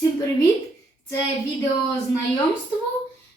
Всім привіт! Це відео знайомство.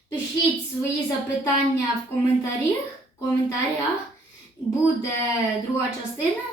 Пишіть свої запитання в коментарях. В коментарях. Буде друга частина,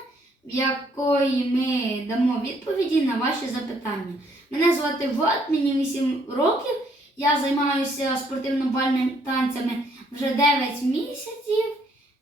в якої ми дамо відповіді на ваші запитання. Мене звати Влад, мені 8 років. Я займаюся спортивно-бальними танцями вже 9 місяців.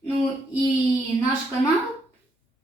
Ну і наш канал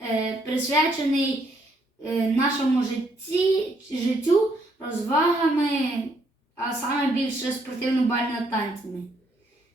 е, присвячений е, нашому житті, життю розвагами, а саме більше спортивно-бальними танцями.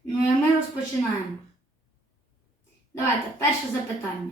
Ну і ми розпочинаємо. Давайте, перше запитання.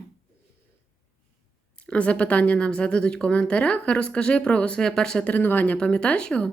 Запитання нам зададуть в коментарях. Розкажи про своє перше тренування. Пам'ятаєш його?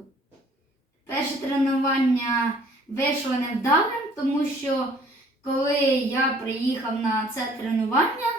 Перше тренування вийшло невдалим, тому що коли я приїхав на це тренування,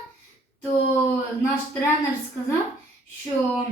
то наш тренер сказав, що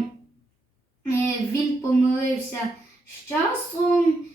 він помилився з часом.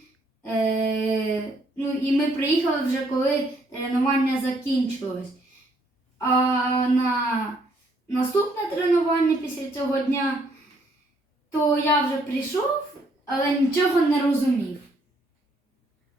Е, ну, і ми приїхали вже коли тренування закінчилось. А на наступне тренування після цього дня, то я вже прийшов, але нічого не розумів.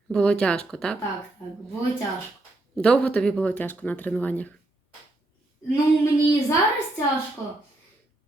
Було тяжко, так? Так, так, було тяжко. Довго тобі було тяжко на тренуваннях? Ну, мені зараз тяжко,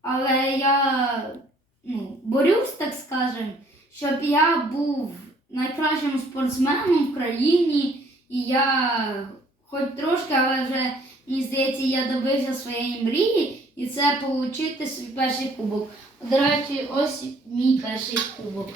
але я ну, борюсь, так скажем, щоб я був найкращим спортсменом в країні, і я хоч трошки, але вже мені здається, я добився своєї мрії, і це отримати свій перший кубок. До речі, ось мій перший кубок.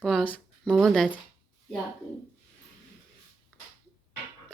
Клас, молодець. Дякую.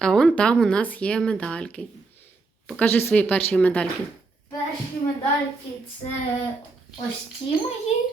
А он там у нас є медальки. Покажи свої перші медальки. Перші медальки це ось ці мої.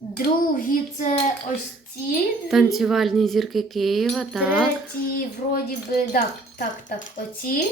Другі це ось ці. Танцювальні зірки Києва, так. Треті, вроді би, так, так, так, оці.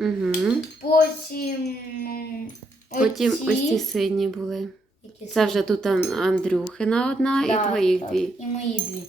Угу. Потім. м, Потім оці. ось ці сині були. Які Це вже тут Андрюхина одна Так, і твоїх так, дві. І мої дві.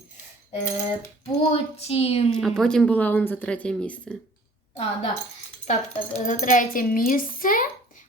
Е, потім. А потім була он за третє місце. А, да. Так, так, за третє місце.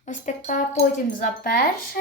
Ось така, потім за перше.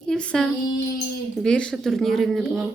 І все. І. Більше турнірів не було.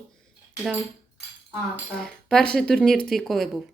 Да. А, так. Перший турнір твій коли був?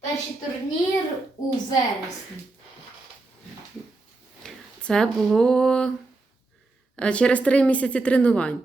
Перший турнір у вересні. Це було е, через три місяці тренувань.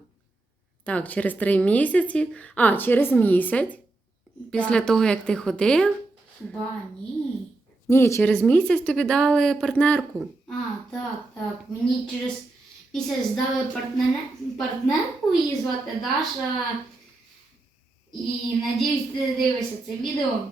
Так, через три місяці. А, через місяць. Після Так. того, як ти ходив. Ба, ні. Ні, через місяць тобі дали партнерку. А, так, так. Мені через місяць здали партнер... партнерку, її звати Даша. І надіюсь, ти дивишся це відео.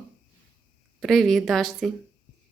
Привіт, Дашці.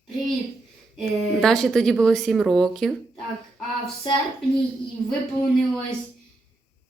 Привіт. Е, Даші тоді було 7 років. Так, а в серпні їй виповнилось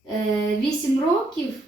е, 8 років.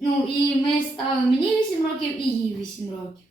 Ну, і ми стали мені 8 років і їй 8 років.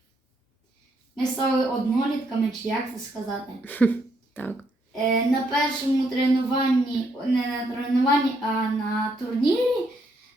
Ми стали однолітками, чи як це сказати. Так. Е, на першому тренуванні, не на тренуванні, а на турнірі.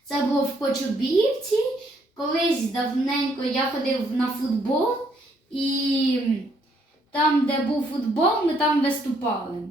Це було в Кочубіївці. Колись давненько я ходив на футбол, і там, де був футбол, ми там виступали.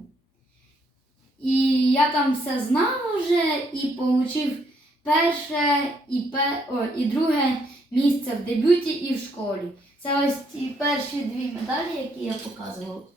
І я там все знав вже і отримав перше і, пе, о, і друге місце в дебюті і в школі. Це ось ці перші дві медалі, які я показував.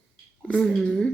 Угу.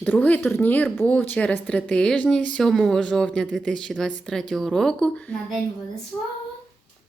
Другий турнір був через три тижні, 7 жовтня 2023 року. На День Владислава.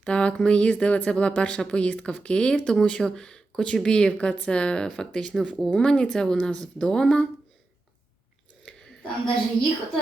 Так, ми їздили, це була перша поїздка в Київ, тому що Кочубіївка це фактично в Умані, це у нас вдома. Там навіть їхати,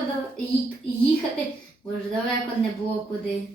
їхати, бо ж далеко не було куди.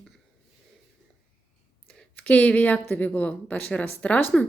В Києві як тобі було? Перший раз страшно?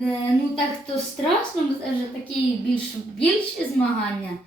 Е, Ну так то страшно, бо це вже такі більш більші змагання.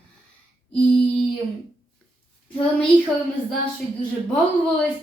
І коли ми їхали, ми з Дашою дуже балувались,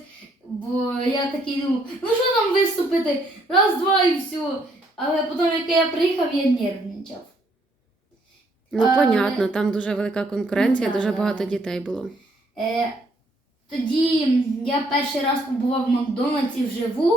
бо я такий думав, ну що там виступити? Раз, два і все. Але потім, як я приїхав, я нервничав. Ну, Але- понятно, там дуже велика конкуренція, Ну, да, дуже да. багато дітей було. Е, тоді я перший раз побував в Макдональдсі вживу.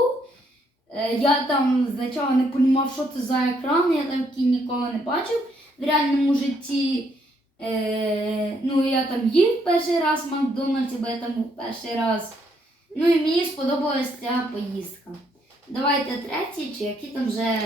Е, я там спочатку не розумів, що це за екран, я такий ніколи не бачив в реальному житті. Е, ну, я там їв перший раз в Макдональдсі, бо я там був перший раз. Ну і мені сподобалась ця поїздка. Давайте третій, чи які там вже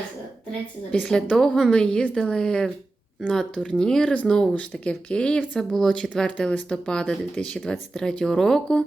третій запитання? Після того ми їздили на турнір знову ж таки в Київ. Це було 4 листопада 2023 року.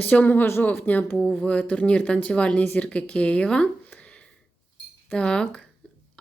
7 жовтня був турнір танцювальні зірки Києва. Так.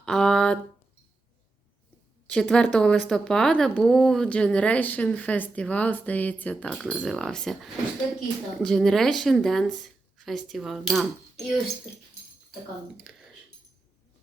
А 4 листопада був Generation Festival, здається, так називався. Ось. Generation Dance Festival. Да. І ось. Така.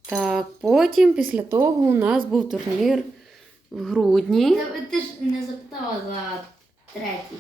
Так, потім після того у нас був турнір в грудні. Та Ти ж не запитала за третій.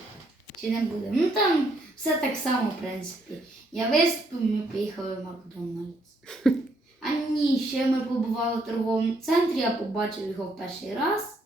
Чи не буде? Ну там все так само, в принципі. Я виступив, ми поїхали в Макдональдс. А ні, ще ми побували в торговому центрі, я побачив його в перший раз.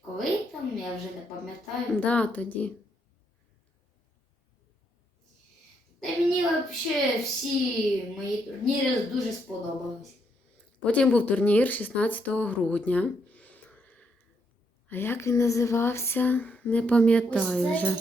Коли там, я вже не пам'ятаю. Да, тоді. Та мені взагалі всі мої турніри дуже сподобались. Потім був турнір 16 грудня. А як він називався? Не пам'ятаю вже.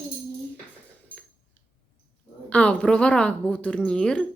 А, в Броварах був турнір.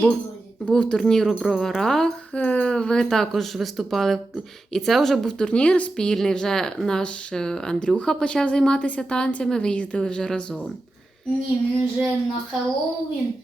був- Був турнір у Броварах. е, Ви також виступали. І це вже був турнір спільний. Вже наш е, Андрюха почав займатися танцями. Ви їздили вже разом. Ні, він вже на Хеллоуін,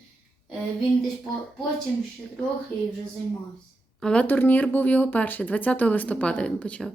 е, він десь потім ще трохи і вже займався. Але турнір був його перший, 20 листопада Да. він почав.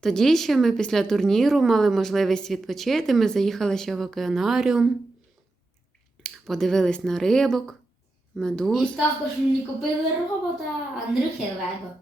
Тоді ще ми після турніру мали можливість відпочити. Ми заїхали ще в океанаріум, подивились на рибок, І також мені купили робота Андрюхи Лего.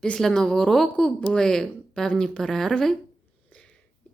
Після Нового року були певні перерви.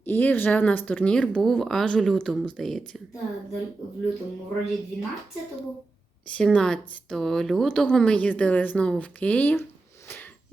І вже в нас турнір був аж у лютому, здається. Так, в лютому, вроді 12-го. 17 лютого ми їздили знову в Київ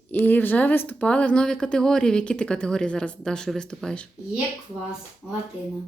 і вже виступали в новій категорії. В якій ти категорії зараз Дашою виступаєш? Є клас Латина.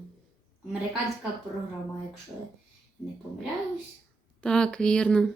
Американська програма, якщо я не помиляюсь. Так, вірно.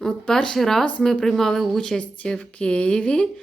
От перший раз ми приймали участь в Києві.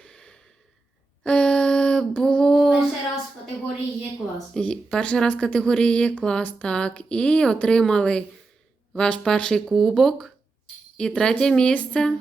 Е, було Перший раз в категорії є клас. перший раз в категорії є клас, так. І отримали ваш перший кубок і третє місце.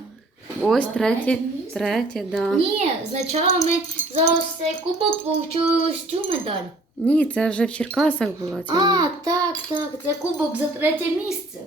Ось третє. Третє, да. Ні, спочатку ми за ось цей кубок отримали ось цю медаль. Ні, це вже в Черкасах була ця. А, так, так, це кубок за третє місце.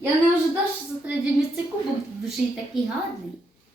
Я не ожидав, що за третє місце кубок, тому що і такий гарний.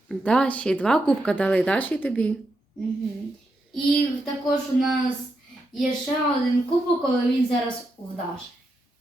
Да, ще й два кубка дали, Даші і тобі. Угу. І також у нас є ще один кубок, але він зараз у Даші.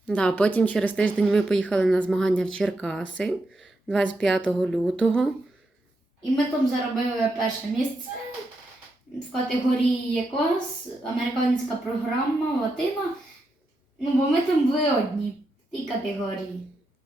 Да, потім через тиждень ми поїхали на змагання в Черкаси 25 лютого. І ми там заробили перше місце в категорії є американська програма Латина. Ну, бо ми там були одні в тій категорії.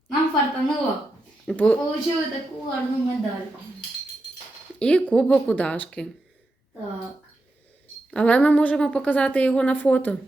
Нам фартануло. Бу- Получили таку гарну медаль. І кубок у Дашки. Так. Але ми можемо показати його на фото.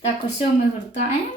Так, ось ми гортаємо.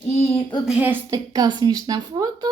І тут є така смішна фото.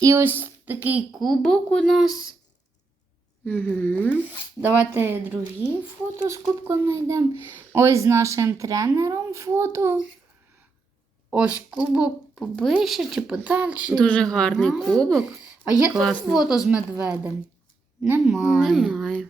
І ось такий кубок у нас. Угу. Давайте другі фото з кубком знайдемо. Ось з нашим тренером фото. Ось кубок поближче чи подальше. Дуже гарний кубок. А є тут фото з медведем? Немає. Немає.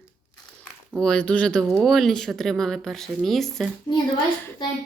Ось, дуже довольні, що отримали перше місце. Ні, давай спитаємо.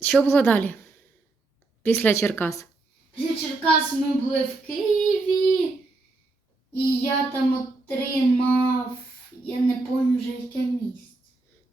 Що було далі? Після Черкас. Після Черкас ми були в Києві, і я там отримав, я не пам'ятаю вже яке місце.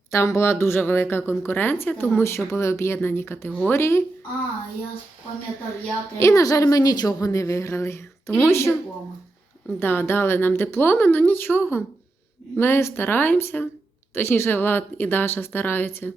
Там була дуже велика конкуренція, тому що були об'єднані категорії. А, я пам'ятав, я отримав. І, на жаль, ми нічого не виграли. Тому Крім що диплома. Да, дали нам дипломи, але нічого. Ми стараємося, точніше, Влад і Даша стараються,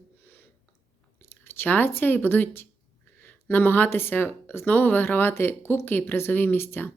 вчаться і будуть намагатися знову вигравати кубки і призові місця.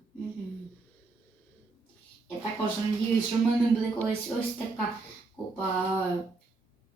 Я також надіюсь, що в мене буде колись ось така купа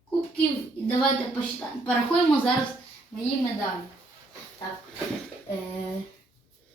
кубків. І давайте посчитаємо. Порахуємо зараз мої медалі. Так. Е,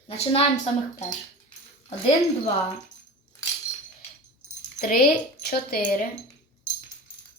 Починаємо з самих перших. Один, два, три, чотири,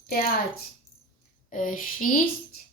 п'ять, е, шість,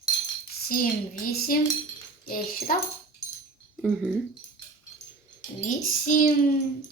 сім, вісім. Я їх читав. Угу. Вісім.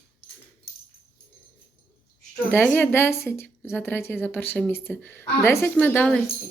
Що? 9, 10 за третє і за перше місце. А, 10 медалей. листів.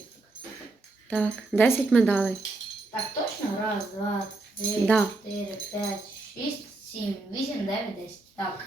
Так, 10 медалей. Так, точно? Раз, два, три, Да. чотири, п'ять, шість, сім, вісім, дев'ять, десять. Так.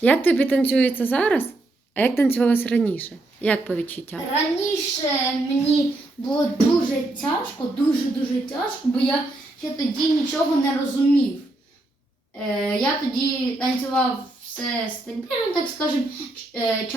Як тобі танцюється зараз? А як танцювалось раніше? Як по відчуттям? Раніше мені було дуже тяжко, дуже-дуже тяжко, бо я ще тоді нічого не розумів. Е, я тоді танцював все стабільно, так скажемо, ч- е,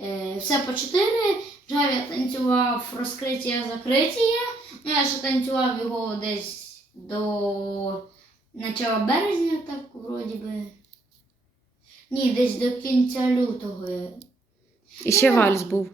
е, все по чотири. Джав я танцював розкриття закриття. Ну, я ще танцював його десь до начала березня, так вроді би. Ні, десь до кінця лютого. І ще вальс був.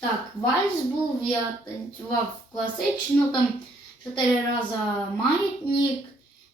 так, вальс був, я танцював класично, там чотири рази маятник,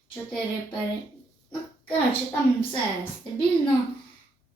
чотири пере. Ну, коротше, там все стабільно.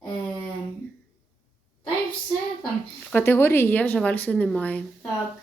Е... Та й все там. В категорії є вже вальсу немає. Так,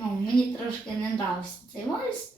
ну, мені трошки не нравився цей вальс.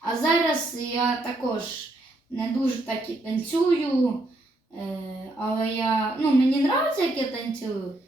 А зараз я також не дуже так і танцюю. Е, але я. Ну, мені подобається, як я танцюю.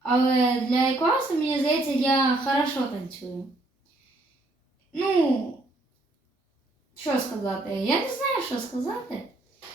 Але для класу, мені здається, я хорошо танцюю. Ну, що сказати? Я не знаю, що сказати.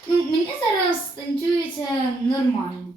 Ну, мені зараз танцюється нормально.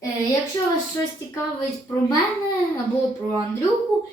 Е, якщо вас щось цікавить про мене або про Андрюху,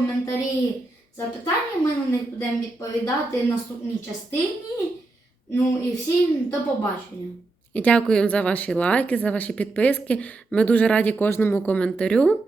коментарі запитання, ми на них будемо відповідати в наступній частині. Ну і всім до побачення. І дякуємо за ваші лайки, за ваші підписки. Ми дуже раді кожному коментарю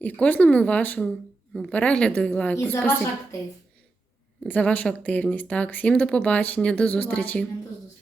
і кожному вашому перегляду і лайку. І за ваш актив. за вашу активність. Так, всім до побачення, до зустрічі. Побачення, До зустрічі.